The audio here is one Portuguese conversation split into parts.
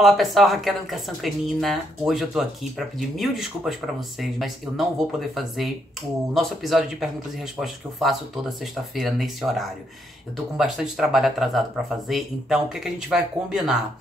Olá pessoal, Raquel da Educação Canina. Hoje eu tô aqui para pedir mil desculpas para vocês, mas eu não vou poder fazer o nosso episódio de perguntas e respostas que eu faço toda sexta-feira nesse horário. Eu tô com bastante trabalho atrasado para fazer, então o que, que a gente vai combinar?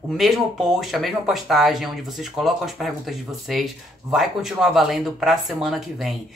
O mesmo post, a mesma postagem onde vocês colocam as perguntas de vocês, vai continuar valendo para a semana que vem,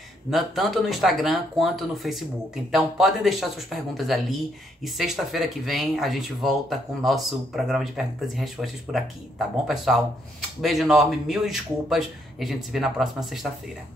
tanto no Instagram quanto no Facebook. Então podem deixar suas perguntas ali e sexta-feira que vem a gente volta com o nosso programa de perguntas e respostas por aqui, tá bom, pessoal? Um beijo enorme, mil desculpas e a gente se vê na próxima sexta-feira.